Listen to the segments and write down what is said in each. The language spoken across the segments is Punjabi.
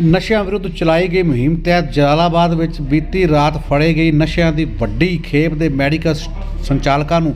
ਨਸ਼ਿਆਂ ਵਿਰੁੱਧ ਚਲਾਈ ਗਈ ਮੁਹਿੰਮ ਤਹਿਤ ਜਲਾਲਾਬਾਦ ਵਿੱਚ ਬੀਤੀ ਰਾਤ ਫੜੇ ਗਈ ਨਸ਼ਿਆਂ ਦੀ ਵੱਡੀ ਖੇਪ ਦੇ ਮੈਡੀਕਲ ਸ- ਸੰਚਾਲਕਾਂ ਨੂੰ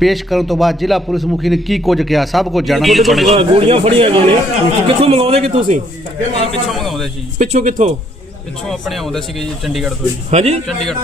ਪੇਸ਼ ਕਰਨ ਤੋਂ ਬਾਅਦ ਜ਼ਿਲ੍ਹਾ ਪੁਲਿਸ ਮੁਖੀ ਨੇ ਕੀ ਕੁਝ ਕਿਹਾ? ਸਭ ਕੁਝ ਤੁਹਾਡੇ ਕੋਲ ਗੋਲੀਆਂ ਫੜੀਆਂ ਗਈਆਂ ਨੇ। ਕਿੱਥੋਂ ਮੰਗਾਉਂਦੇ ਕਿ ਤੁਸੀਂ? ਇਹ ਪਿੱਛੋਂ ਮੰਗਾਉਂਦੇ ਸੀ। ਪਿੱਛੋਂ ਕਿੱਥੋਂ? ਪਿੱਛੋਂ ਆਪਣੇ ਆਉਂਦੇ ਸੀਗੇ ਜੀ ਚੰਡੀਗੜ੍ਹ ਤੋਂ ਜੀ। ਹਾਂਜੀ? ਚੰਡੀਗੜ੍ਹ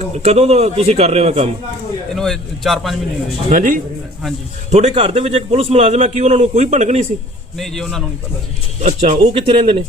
ਤੋਂ। ਕਦੋਂ ਦਾ ਤੁਸੀਂ ਕਰ ਰਹੇ ਹੋ ਕੰਮ? ਇਹਨੂੰ 4-5 ਮਹੀਨੇ ਹੋਏ ਜੀ। ਹਾਂਜੀ? ਹਾਂਜੀ। ਤੁਹਾਡੇ ਘਰ ਦੇ ਵਿੱਚ ਇੱਕ ਪੁਲਿਸ ਮੁਲਾਜ਼ਮ ਹੈ ਕੀ ਉਹਨਾਂ ਨੂੰ ਕੋਈ ਭਣਕ ਨਹੀਂ ਸੀ? ਨਹੀਂ ਜੀ ਉਹਨਾਂ ਨੂੰ ਨਹੀਂ ਪਤਾ ਸੀ ਅੱਛਾ ਉਹ ਕਿੱਥੇ ਰਹਿੰਦੇ ਨੇ?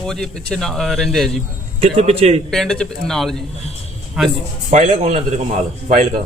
ਉਹ ਜੀ ਪਿੱਛੇ ਰਹਿੰਦੇ ਆ ਜੀ। ਕਿੱਥੇ ਪਿੱਛੇ? ਪਿੰਡ ਚ ਨਾਲ ਜੀ। ਹਾਂਜੀ। ਫਾਈਲ ਕੌਣ ਲੈਂਦਾ ਤੇਰੇ ਕੋਲ ਮਾਲ? ਫਾਈਲ ਦਾ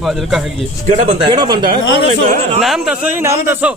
ਫਾਜ਼ਿਲਕਾ ਹੈਗੀ ਹੈ। ਕਿਹੜਾ ਬੰਦਾ ਹੈ? ਕਿਹੜਾ ਬੰਦਾ ਹੈ? ਕੌਣ ਲੈਂਦਾ ਹੈ? ਨਾਮ ਦੱਸੋ ਜੀ ਨਾਮ ਦੱਸੋ।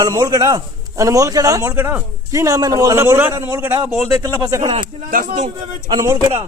ਅਨਮੋਲ ਕਿਹੜਾ? ਅਨਮੋਲ ਕਿਹੜਾ? ਅਨਮੋਲ ਕਿਹੜਾ? ਕੀ ਨਾਮ ਹੈ ਅਨਮੋਲ ਦਾ ਅਨਮੋਲ ਪੂਰਾ? ਕਿਹੜਾ ਅਨਮੋਲ ਕਿਹੜਾ? ਬੋਲ ਦੇ ਇਕੱਲਾ ਫਸੇ ਖੜਾ। ਦੱਸ ਤੂੰ। ਅਨਮੋਲ ਕਿਹੜਾ?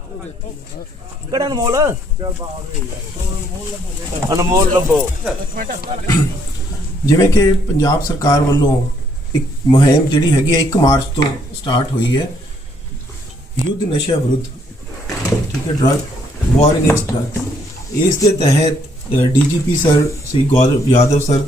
ਕਿਹੜਾ ਅਨਮੋਲ? ਅਨਮੋਲ ਲੱਭੋ। ਜਿਵੇਂ ਕਿ ਪੰਜਾਬ ਸਰਕਾਰ ਵੱਲੋਂ ਇੱਕ ਮੁਹਿੰਮ ਜਿਹੜੀ ਹੈਗੀ ਹੈ 1 ਮਾਰਚ ਤੋਂ ਸਟਾਰਟ ਹੋਈ ਹੈ। ਯੁੱਧ ਨਸ਼ਾ ਵਿਰੁੱਧ, ਠੀਕ ਹੈ ਡਰਗ ਵਾਰ ਅਗੇਂਸਟ ਡਰਗਸ ਇਸ ਦੇ ਤਹਿਤ DGP sir Shri Gaurav Yadav sir,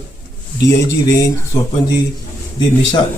DIG range Sopan ji ਦੇ ਨਿਸ਼ਾ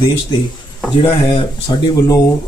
ਦੇਸ਼ ਤੇ ਜਿਹੜਾ ਹੈ, ਸਾਡੇ ਵੱਲੋਂ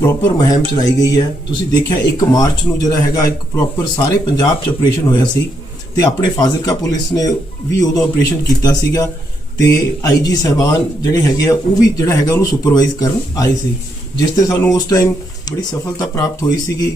ਪ੍ਰੋਪਰ ਮੁਹਿੰਮ ਚਲਾਈ ਗਈ ਹੈ। ਤੁਸੀਂ ਦੇਖਿਆ 1 ਮਾਰਚ ਨੂੰ ਜਿਹੜਾ ਹੈਗਾ, ਇੱਕ ਪ੍ਰੋਪਰ ਸਾਰੇ ਪੰਜਾਬ ਚ ਆਪਰੇਸ਼ਨ ਹੋਇਆ ਸੀ। ਤੇ ਆਪਣੇ ਫਾਜ਼ਿਲਕਾ ਪੁਲਿਸ ਨੇ ਵੀ ਉਦੋਂ ਆਪਰੇਸ਼ਨ ਕੀਤਾ ਸੀਗਾ ਤੇ ਆਈਜੀ ਸਹਿਬਾਨ ਜਿਹੜੇ ਹੈਗੇ ਆ, ਉਹ ਵੀ ਜਿਹੜਾ ਹੈਗਾ ਉਹਨੂੰ ਸੁਪਰਵਾਈਜ਼ ਕਰਨ ਆਏ ਸੀ। ਜਿਸ ਤੇ ਸਾਨੂੰ ਉਸ ਟਾਈਮ ਬੜੀ ਸਫਲਤਾ ਪ੍ਰਾਪਤ ਹੋਈ ਸੀਗੀ।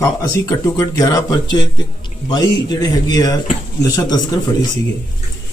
ਕਾ- ਅਸੀਂ ਘੱਟੋ ਘੱਟ 11 ਪਰਚੇ ਤੇ 22 ਜਿਹੜੇ ਹੈਗੇ ਆ, ਨਸ਼ਾ ਤਸਕਰ ਫੜੇ ਸੀਗੇ।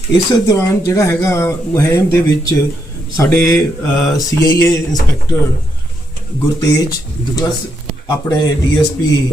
ਇਸ ਦੌਰਾਨ ਜਿਹੜਾ ਹੈਗਾ ਮੁਹਿੰਮ ਦੇ ਵਿੱਚ ਸਾਡੇ ਸੀਆਈਏ ਇੰਸਪੈਕਟਰ ਗੁਰਤੇਜ ਪਲੱਸ ਆਪਣੇ ਡੀਐਸਪੀ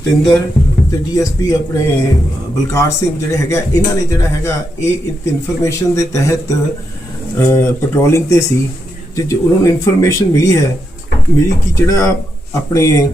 ਜਤਿੰਦਰ ਤੇ ਡੀਐਸਪੀ ਆਪਣੇ ਬਲਕਾਰ ਸਿੰਘ ਜਿਹੜੇ ਹੈਗਾ ਇਹਨਾਂ ਨੇ ਜਿਹੜਾ ਹੈਗਾ ਇਹ ਇਨਫੋਰਮੇਸ਼ਨ ਦੇ ਤਹਿਤ ਪੈਟਰੋਲਿੰਗ ਤੇ ਸੀ। ਤੇ ਜੋ ਉਹਨਾਂ ਨੂੰ ਇਨਫੋਰਮੇਸ਼ਨ ਮਿਲੀ ਹੈ ਮਿਲੀ ਕਿ ਜਿਹੜਾ ਆਪਣੇ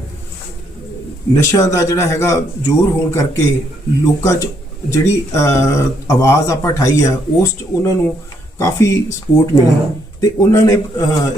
ਨਸ਼ਾ ਦਾ ਜਿਹੜਾ ਹੈਗਾ ਜ਼ੋਰ ਹੋਣ ਕਰਕੇ ਲੋਕਾਂ 'ਚ ਜਿਹੜੀ ਆਵਾਜ਼ ਆਪਾਂ ਠਾਈ ਆ ਉਸ 'ਚ ਉਹਨਾਂ ਨੂੰ ਕਾਫੀ ਸਪੋਰਟ ਮਿਲੀ। ਤੇ ਉਹਨਾਂ ਨੇ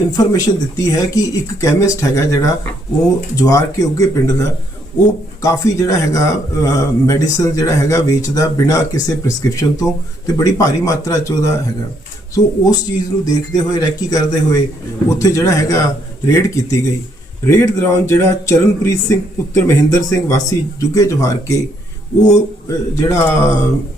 ਇਨਫੋਰਮੇਸ਼ਨ ਦਿੱਤੀ ਹੈ ਕਿ ਇੱਕ ਕੈਮਿਸਟ ਹੈਗਾ ਜਿਹੜਾ ਉਹ ਜਵਾਰ ਕੇ ਉੱਗੇ ਪਿੰਡ ਦਾ ਉਹ ਕਾਫੀ ਜਿਹੜਾ ਹੈਗਾ ਮੈਡੀਸਨ ਜਿਹੜਾ ਹੈਗਾ ਵੇਚਦਾ ਬਿਨਾਂ ਕਿਸੇ ਪ੍ਰਿਸਕ੍ਰਿਪਸ਼ਨ ਤੋਂ ਤੇ ਬੜੀ ਭਾਰੀ ਮਾਤਰਾ 'ਚ ਉਹਦਾ ਹੈਗਾ। ਸੋ ਉਸ ਚੀਜ਼ ਨੂੰ ਦੇਖਦੇ ਹੋਏ, ਰੈਕੀ ਕਰਦੇ ਹੋਏ ਉੱਥੇ ਜਿਹੜਾ ਹੈਗਾ ਰੇਡ ਕੀਤੀ ਗਈ। ਰੇਡ ਦੌਰਾਨ ਜਿਹੜਾ ਚਰਨਪ੍ਰੀਤ ਸਿੰਘ, ਪੁੱਤਰ ਮਹਿੰਦਰ ਸਿੰਘ ਵਾਸੀ ਜੁਗੇ ਜਵਾਰ ਕੇ, ਉਹ ਜਿਹੜਾ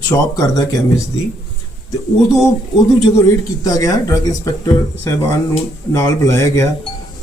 ਸ਼ਾਪ ਕਰਦਾ ਕੈਮਿਸਟ ਦੀ, ਤੇ ਉਦੋਂ ਉਦੋਂ ਜਦੋਂ ਰੇਡ ਕੀਤਾ ਗਿਆ ਡਰੱਗ ਇੰਸਪੈਕਟਰ ਸਹਿਬਾਨ ਨੂੰ ਨਾਲ ਬੁਲਾਇਆ ਗਿਆ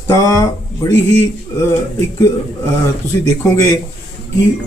ਤਾਂ ਬੜੀ ਹੀ ਇੱਕ ਤੁਸੀਂ ਦੇਖੋਗੇ ਕਿ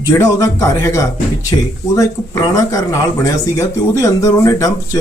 ਜਿਹੜਾ ਉਹਦਾ ਘਰ ਹੈਗਾ ਪਿੱਛੇ, ਉਹਦਾ ਇੱਕ ਪੁਰਾਣਾ ਘਰ ਨਾਲ ਬਣਿਆ ਸੀਗਾ ਤੇ ਉਹਦੇ ਅੰਦਰ ਉਹਨੇ ਡੰਪ 'ਚ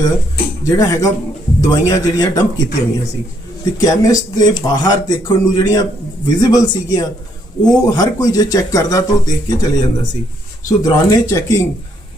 ਜਿਹੜਾ ਹੈਗਾ ਦਵਾਈਆਂ ਜਿਹੜੀਆਂ ਡੰਪ ਕੀਤੀਆਂ ਹੋਈਆਂ ਸੀ। ਤੇ ਕੈਮਿਸਟ ਦੇ ਬਾਹਰ ਦੇਖਣ ਨੂੰ ਜਿਹੜੀਆਂ ਵਿਜ਼ੀਬਲ ਸੀਗੀਆਂ, ਉਹ ਹਰ ਕੋਈ ਜੇ ਚੈੱਕ ਕਰਦਾ ਤਾਂ ਉਹ ਦੇਖ ਕੇ ਚਲੇ ਜਾਂਦਾ ਸੀ। ਸੋ ਦੌਰਾਨੇ ਚੈਕਿੰਗ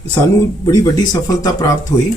ਸਾਨੂੰ ਬੜੀ ਵੱਡੀ ਸਫਲਤਾ ਪ੍ਰਾਪਤ ਹੋਈ।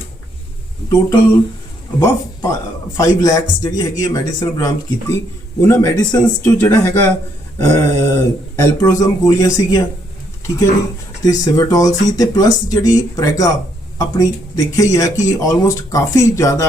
ਟੋਟਲ ਅਬਵ 5 ਲੱਖਸ ਜਿਹੜੀ ਹੈਗੀ ਹੈ ਮੈਡੀਸਨ ਬਰਾਮਦ ਕੀਤੀ, ਉਹਨਾਂ ਮੈਡੀਸਨਸ ਚੋਂ ਜਿਹੜਾ ਹੈਗਾ ਐਲਪਰੋਜ਼ਮ ਗੋਲੀਆਂ ਸੀਗੀਆਂ, ਠੀਕ ਹੈ ਜੀ, ਤੇ ਸਿਵਟੋਲ ਸੀ, ਤੇ ਪਲੱਸ ਜਿਹੜੀ ਪ੍ਰੈਗਾ ਆਪਣੀ ਦੇਖਿਆ ਹੀ ਹੈ ਕਿ ਆਲਮੋਸਟ ਕਾਫੀ ਜ਼ਿਆਦਾ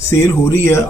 ਸੇਲ ਹੋ ਰਹੀ ਹੈ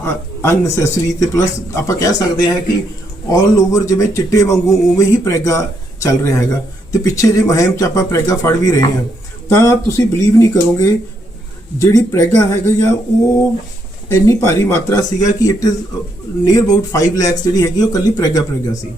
ਅਨਨੈਸੈਸਰੀ ਤੇ ਪਲੱਸ ਆਪਾਂ ਕਹਿ ਸਕਦੇ ਹਾਂ ਕਿ ਆਲ ਓਵਰ ਜਿਵੇਂ ਚਿੱਟੇ ਵਾਂਗੂ ਉਵੇਂ ਹੀ ਪ੍ਰੈਗਾ ਚੱਲ ਰਿਹਾ ਹੈਗਾ। ਤੇ ਪਿੱਛੇ ਜੇ ਮੁਹਿੰਮ ਚ ਆਪਾਂ ਪ੍ਰੈਗਾ ਫੜ ਵੀ ਰਹੇ ਹਾਂ, ਤਾਂ ਤੁਸੀਂ ਬਲੀਵ ਨਹੀਂ ਕਰੋਗੇ ਜਿਹੜੀ ਪ੍ਰੈਗਾ ਹੈਗੀ ਆ, ਉਹ ਇੰਨੀ ਭਾਰੀ ਮਾਤਰਾ ਸੀਗਾ ਕਿ it is near about 5 lakh ਜਿਹੜੀ ਹੈਗੀ ਉਹ ਕੱਲੀ ਪ੍ਰੈਗਾ ਪ੍ਰੈਗਾ ਸੀ।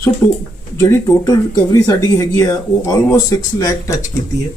ਸੋ ਟੋ- ਜਿਹੜੀ ਟੋਟਲ ਰਿਕਵਰੀ ਸਾਡੀ ਹੈਗੀ ਆ, ਉਹ ਆਲਮੋਸਟ 6 ਲੱਖ ਟੱਚ ਕੀਤੀ ਹੈ।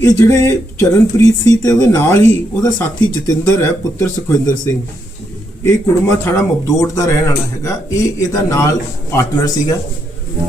ਇਹ ਜਿਹੜੇ ਚਰਨਪ੍ਰੀਤ ਸੀ ਤੇ ਉਹਦੇ ਨਾਲ ਹੀ ਉਹਦਾ ਸਾਥੀ ਜਤਿੰਦਰ ਹੈ, ਪੁੱਤਰ ਸੁਖਵਿੰਦਰ ਸਿੰਘ। ਇਹ ਕੁੜਮਾ ਥਾਣਾ ਮਬਦੋੜ ਦਾ ਰਹਿਣ ਵਾਲਾ ਹੈਗਾ। ਇਹ ਇਹਦਾ ਨਾਲ ਪਾਰਟਨਰ ਸੀਗਾ।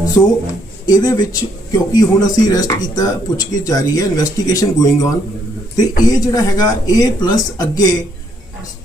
ਸੋ ਇਹਦੇ ਵਿੱਚ ਕਿਉਂਕਿ ਹੁਣ ਅਸੀਂ ਅਰੈਸਟ ਕੀਤਾ ਪੁੱਛਗਿੱਛ ਜਾਰੀ ਹੈ ਇਨਵੈਸਟੀਗੇਸ਼ਨ ਗੋਇੰਗ ਔਨ ਤੇ ਇਹ ਜਿਹੜਾ ਹੈਗਾ ਇਹ ਪਲੱਸ ਅੱਗੇ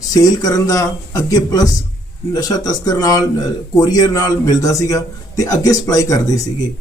ਸੇਲ ਕਰਨ ਦਾ, ਅੱਗੇ ਪਲੱਸ ਨਸ਼ਾ ਤਸਕਰ ਨਾਲ ਕੋਰੀਅਰ ਨਾਲ ਮਿਲਦਾ ਸੀਗਾ ਤੇ ਅੱਗੇ ਸਪਲਾਈ ਕਰਦੇ ਸੀਗੇ।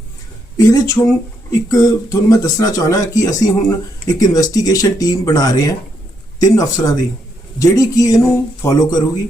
ਇਹਦੇ ਚ ਹੁਣ ਇੱਕ ਤੁਹਾਨੂੰ ਮੈਂ ਦੱਸਣਾ ਚਾਹਣਾ ਕਿ ਅਸੀਂ ਹੁਣ ਇੱਕ ਇਨਵੈਸਟੀਗੇਸ਼ਨ ਟੀਮ ਬਣਾ ਰਹੇ ਹਾਂ ਤਿੰਨ ਅਫਸਰਾਂ ਦੀ, ਜਿਹੜੀ ਕਿ ਇਹਨੂੰ ਫੋਲੋ ਕਰੂਗੀ।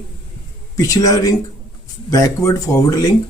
ਪਿਛਲਾ ਲਿੰਕ ਬੈਕਵਰਡ ਫਾਰਵਰਡ ਲਿੰਕ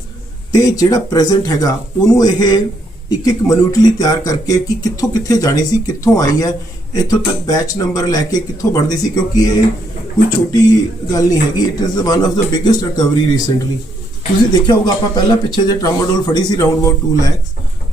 ਤੇ ਜਿਹੜਾ ਪ੍ਰੈਜ਼ੈਂਟ ਹੈਗਾ, ਉਹਨੂੰ ਇਹ ਇੱਕ ਇੱਕ ਮਿਨੂਟਲੀ ਤਿਆਰ ਕਰਕੇ ਕਿ ਕਿੱਥੋਂ ਕਿੱਥੇ ਜਾਣੀ ਸੀ, ਕਿੱਥੋਂ ਆਈ ਹੈ ਇੱਥੋਂ ਤੱਕ ਬੈਚ ਨੰਬਰ ਲੈ ਕੇ ਕਿੱਥੋਂ ਬਣਦੀ ਸੀ ਕਿਉਂਕਿ ਇਹ ਕੋਈ ਛੋਟੀ ਗੱਲ ਨਹੀਂ ਹੈਗੀ। It is one of the biggest recovery recently ਤੁਸੀਂ ਦੇਖਿਆ ਹੋਊਗਾ ਆਪਾਂ ਪਹਿਲਾਂ ਪਿੱਛੇ ਜੇ ਟਰਾਮਾਡੋਲ ਫੜੀ ਸੀ ਰਾਉਂਡ ਅਬਾਊਟ 2 ਲੱਖ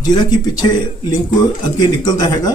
ਜਿਹਦਾ ਕਿ ਪਿੱਛੇ ਲਿੰਕ ਅੱਗੇ ਨਿਕਲਦਾ ਹੈਗਾ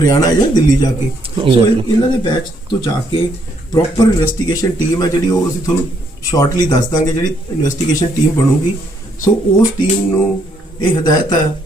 ਹਰਿਆਣਾ ਜਾਂ ਦਿੱਲੀ ਜਾ ਕੇ। ਸੋ ਇਹ- ਇਹਨਾਂ ਦੇ ਬੈਚ ਤੋਂ ਜਾ ਕੇ ਪ੍ਰੋਪਰ ਇਨਵੈਸਟੀਗੇਸ਼ਨ ਟੀਮ ਹੈ ਜਿਹੜੀ ਉਹ ਅਸੀਂ ਤੁਹਾਨੂੰ ਸ਼ਾਰਟਲੀ ਦੱਸ ਦਾਂਗੇ ਜਿਹੜੀ ਇਨਵੈਸਟੀਗੇਸ਼ਨ ਟੀਮ ਬਣੂਗੀ। ਸੋ ਉਸ ਟੀਮ ਨੂੰ ਇਹ ਹਦਾਇਤ ਹੈ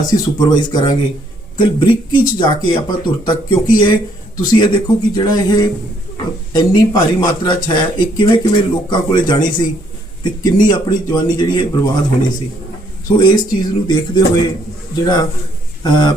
ਅਸੀਂ ਸੁਪਰਵਾਈਜ਼ ਕਰਾਂਗੇ। ਕੱਲ ਬਰੀਕੀ ਚ ਜਾ ਕੇ ਆਪਾਂ ਤੁਰ ਤੱਕ, ਕਿਉਂਕਿ ਇਹ ਤੁਸੀਂ ਇਹ ਦੇਖੋ ਕਿ ਜਿਹੜਾ ਇਹ ਇੰਨੀ ਭਾਰੀ ਮਾਤਰਾ ਚ ਹੈ, ਇਹ ਕਿਵੇਂ ਕਿਵੇਂ ਲੋਕਾਂ ਕੋਲੇ ਜਾਣੀ ਸੀ ਤੇ ਕਿੰਨੀ ਆਪਣੀ ਜਵਾਨੀ ਜਿਹੜੀ ਹੈ ਬਰਬਾਦ ਹੋਣੀ ਸੀ। ਸੋ ਇਸ ਚੀਜ਼ ਨੂੰ ਦੇਖਦੇ ਹੋਏ ਜਿਹੜਾ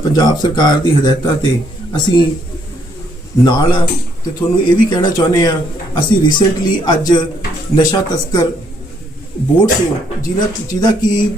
ਪੰਜਾਬ ਸਰਕਾਰ ਦੀ ਹਦਾਇਤਾਂ ਤੇ ਅਸੀਂ ਨਾਲ ਆ ਤੇ ਤੁਹਾਨੂੰ ਇਹ ਵੀ ਕਹਿਣਾ ਚਾਹੁੰਦੇ ਆ, ਅਸੀਂ ਰੀਸੈਂਟਲੀ ਅੱਜ ਨਸ਼ਾ ਤਸਕਰ ਬੋਰਡ ਸਿੰਘ ਜਿਹਦਾ ਜਿਹਦਾ ਕੀ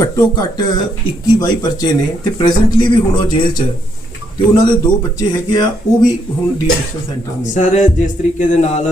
ਘੱਟੋ ਘੱਟ 21 22 ਪਰਚੇ ਨੇ ਤੇ ਪ੍ਰੈਜ਼ੈਂਟਲੀ ਵੀ ਹੁਣ ਉਹ ਜੇਲ੍ਹ 'ਚ। ਤੇ ਉਹਨਾਂ ਦੇ ਦੋ ਬੱਚੇ ਹੈਗੇ ਆ ਉਹ ਵੀ ਹੁਣ ਡੀਐਕਸ਼ਨ ਸੈਂਟਰ ਨੇ। ਸਰ ਜਿਸ ਤਰੀਕੇ ਦੇ ਨਾਲ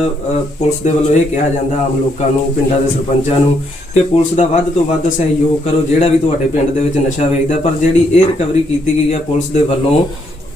ਪੁਲਿਸ ਦੇ ਵੱਲੋਂ ਇਹ ਕਿਹਾ ਜਾਂਦਾ ਆਮ ਲੋਕਾਂ ਨੂੰ ਪਿੰਡਾਂ ਦੇ ਸਰਪੰਚਾਂ ਨੂੰ ਕਿ ਪੁਲਿਸ ਦਾ ਵੱਧ ਤੋਂ ਵੱਧ ਸਹਿਯੋਗ ਕਰੋ ਜਿਹੜਾ ਵੀ ਤੁਹਾਡੇ ਪਿੰਡ ਦੇ ਵਿੱਚ ਨਸ਼ਾ ਵੇਚਦਾ ਪਰ ਜਿਹੜੀ ਇਹ ਰਿਕਵਰੀ ਕੀਤੀ ਗਈ ਹੈ ਪੁਲਿਸ ਦੇ ਵੱਲੋਂ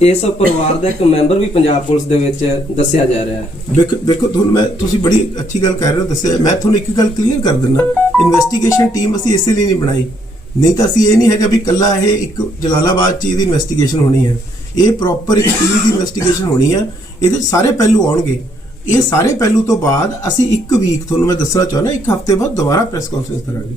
ਇਸ ਪਰਿਵਾਰ ਦਾ ਇੱਕ ਮੈਂਬਰ ਵੀ ਪੰਜਾਬ ਪੁਲਿਸ ਦੇ ਵਿੱਚ ਦੱਸਿਆ ਜਾ ਰਿਹਾ ਹੈ। ਦੇਖੋ ਦੇਖੋ ਤੁਹਾਨੂੰ ਮੈਂ ਤੁਸੀਂ ਬੜੀ ਅੱਛੀ ਗੱਲ ਕਰ ਰਹੇ ਹੋ ਦੱਸਿਆ। ਮੈਂ ਤੁਹਾਨੂੰ ਇੱਕ ਗੱਲ ਕਲੀਅਰ ਕਰ ਦਿੰਦਾ। ਇਨਵੈਸਟੀਗੇਸ਼ਨ ਟੀਮ ਅਸੀਂ ਇਸੇ ਲਈ ਨਹੀਂ ਬਣਾਈ। ਨਹੀਂ ਤਾਂ ਅਸੀਂ ਇਹ ਨਹੀਂ ਹੈਗਾ ਵੀ ਕੱਲਾ ਇਹ ਇੱਕ ਜਲਾਲਾਬਾਦ ਚ ਇਹਦੀ ਇਨਵੈਸਟੀਗੇਸ਼ਨ ਹੋਣੀ ਹੈ। ਇਹ ਪ੍ਰੋਪਰ ਇੱਕ ਟੀਮ ਦੀ ਇਨਵੈਸਟੀਗੇਸ਼ਨ ਹੋਣੀ ਹੈ। ਇਹਦੇ ਸਾਰੇ ਪਹਿਲੂ ਆਉਣਗੇ। ਇਹ ਸਾਰੇ ਪਹਿਲੂ ਤੋਂ ਬਾਅਦ ਅਸੀਂ ਇੱਕ ਵੀਕ ਤੁਹਾਨੂੰ ਮੈਂ ਦੱਸਣਾ ਚਾਹੁੰਦਾ ਇੱਕ ਹਫ਼ਤੇ ਬਾਅਦ ਦੁਬਾਰਾ ਪ੍ਰੈਸ ਕਾਨਫਰੰਸ ਕਰਾਂਗੇ।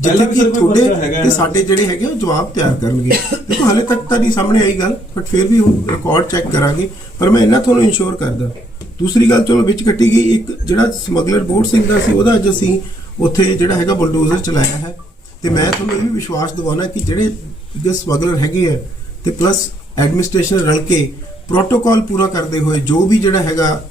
ਜਿੱਥੇ ਕਿ ਤੁਹਾਡੇ ਤੇ ਸਾਡੇ ਜਿਹੜੇ ਹੈਗੇ ਉਹ ਜਵਾਬ ਤਿਆਰ ਕਰਨਗੇ। ਦੇਖੋ ਹਾਲੇ ਤੱਕ ਤਾਂ ਨਹੀਂ ਸਾਹਮਣੇ ਆਈ ਗੱਲ ਬਟ ਫਿਰ ਵੀ ਹੁਣ ਰਿਕਾਰਡ ਚੈੱਕ ਕਰਾਂਗੇ। ਪਰ ਮੈਂ ਇਹਨਾਂ ਤੁਹਾਨੂੰ ਇਨਸ਼ੋਰ ਕਰਦਾ। ਦੂਸਰੀ ਗੱਲ ਚਲੋ ਵਿੱਚ ਕੱਟੀ ਗਈ ਇੱਕ ਜਿਹੜਾ ਸਮਗਲਰ ਬੋਰਡ ਸਿੰਘ ਦਾ ਸੀ ਉਹਦਾ ਅੱਜ ਅਸੀਂ ਉੱਥੇ ਜਿਹੜਾ ਹੈਗਾ ਬੁਲਡੋਜ਼ਰ ਚਲਾਇਆ ਹੈ। ਤੇ ਮੈਂ ਤੁਹਾਨੂੰ ਇਹ ਵੀ ਵਿਸ਼ਵਾਸ ਦਿਵਾਉਣਾ ਕਿ ਜਿਹੜੇ ਜਿਹੜੇ ਸਮਗਲਰ ਹੈਗੇ ਆ ਤੇ ਪਲੱਸ ਐਡਮਿਨਿਸਟ੍ਰੇਸ਼ਨ ਰਲ ਕੇ ਪ੍ਰੋਟੋਕਾਲ ਪੂਰਾ ਕਰਦੇ ਹੋਏ ਜੋ ਵੀ ਜਿਹੜਾ ਹੈਗਾ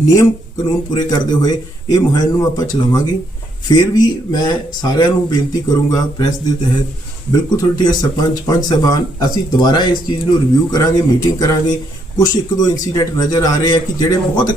ਨਿਯਮ ਕਾਨੂੰਨ ਪੂਰੇ ਕਰਦੇ ਹੋਏ ਇਹ ਮੁਹਿੰਮ ਨੂੰ ਆਪਾਂ ਚਲਾਵਾਂਗੇ। ਫਿਰ ਵੀ ਮੈਂ ਸਾਰਿਆਂ ਨੂੰ ਬੇਨਤੀ ਕਰੂੰਗਾ ਪ੍ਰੈਸ ਦੇ ਤਹਿਤ ਬਿਲਕੁਲ ਤੁਹਾਡੇ ਸਰਪੰਚ ਪੰਚ ਸਾਹਿਬਾਨ ਅਸੀਂ ਦੁਬਾਰਾ ਇਸ ਚੀਜ਼ ਨੂੰ ਰਿਵਿਊ ਕਰਾਂਗੇ ਮੀਟਿੰਗ ਕਰਾਂਗੇ। ਕੁਝ ਇੱਕ ਦੋ ਇਨਸੀਡੈਂਟ ਨਜ਼ਰ ਆ ਰਹੇ ਆ ਕਿ ਜਿਹੜੇ ਬਹੁਤ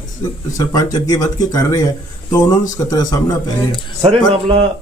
ਸਰਪੰਚ ਅੱਗੇ ਵੱਧ ਕੇ ਕਰ ਰਹੇ ਆ ਤਾਂ ਉਹਨਾਂ ਨੂੰ ਸਕੱਤਰ ਸਾਹਮਣਾ ਪੈ ਰਿਹਾ। ਸਰ ਇਹ ਮਾਮਲਾ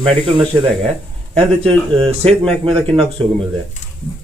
ਮੈਡੀਕਲ ਨਸ਼ੇ ਦਾ ਹੈਗਾ। ਇਹਦੇ ਚ ਸਿਹਤ ਮਹਿਕਮੇ ਦਾ ਕਿੰਨਾ ਕੁ ਸਹਿਯੋਗ ਮਿਲਦਾ ਹੈ?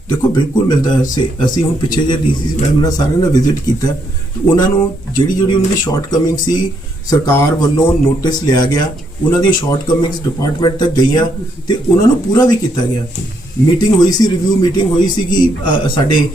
ਦੇਖੋ ਬਿਲਕੁਲ ਮਿਲਦਾ ਹੈ। ਸੇ ਅਸੀਂ ਹੁਣ ਪਿੱਛੇ ਜੇ ਡੀਸੀ ਮੈਮ ਨਾਲ ਸਾਰਿਆਂ ਨੇ ਵਿਜ਼ਿਟ ਕੀਤਾ ਉਹਨਾਂ ਨੂੰ ਜਿਹੜੀ ਜਿਹੜੀ ਉਹਨਾਂ ਦੀ ਸ਼ਾਰਟਕਮਿੰਗ ਸੀ ਸਰਕਾਰ ਵੱਲੋਂ ਨੋਟਿਸ ਲਿਆ ਗਿਆ। ਉਹਨਾਂ ਦੀ ਸ਼ਾਰਟਕਮਿੰਗਸ ਡਿਪਾਰਟਮੈਂਟ ਤੱਕ ਗਈਆਂ ਤੇ ਉਹਨਾਂ ਨੂੰ ਪੂਰਾ ਵੀ ਕੀਤਾ ਗਿਆ। ਮੀਟਿੰਗ ਹੋਈ ਸੀ ਰਿਵਿਊ ਮੀਟਿੰਗ ਹੋਈ ਸੀਗੀ ਅ, ਸਾਡੇ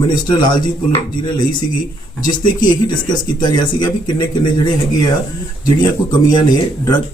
ਮਿਨਿਸਟਰ ਲਾਲਜੀਤ ਭੁੱਲਰ ਜੀ ਨੇ ਲਈ ਸੀਗੀ ਜਿਸ ਤੇ ਕਿ ਇਹੀ ਡਿਸਕਸ ਕੀਤਾ ਗਿਆ ਸੀਗਾ ਵੀ ਕਿੰਨੇ ਕਿੰਨੇ ਜਿਹੜੇ ਹੈਗੇ ਆ ਜਿਹੜੀਆਂ ਕੋਈ ਕਮੀਆਂ ਨੇ ਡਰਗ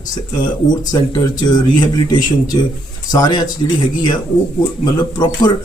ਔਰਤ ਸੈਂਟਰ ਚ ਰੀਹੈਬਿਲਿਟੇਸ਼ਨ ਚ ਸਾਰਿਆਂ ਚ ਜਿਹੜੀ ਹੈਗੀ ਆ ਉਹ ਕੋ- ਮਤਲਬ ਪ੍ਰੋਪਰ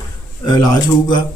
ਇਲਾਜ ਹੋਊਗਾ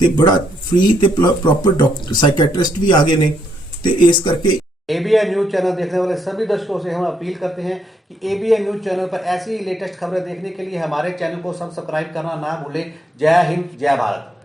ਤੇ ਬੜਾ ਫ੍ਰੀ ਤੇ ਪ੍ਰੋਪਰ ਡਾਕਟਰ ਸਾਈਕੈਟ੍ਰਿਸਟ ਵੀ ਆ ਗਏ ਨੇ ਤੇ ਇਸ ਕਰਕੇ एबीएन न्यूज चैनल देखने वाले सभी दर्शकों से हम अपील करते हैं कि एबीएन न्यूज चैनल पर ऐसी ही लेटेस्ट खबरें देखने के लिए हमारे चैनल को सब्सक्राइब करना ना भूलें जय हिंद जय भारत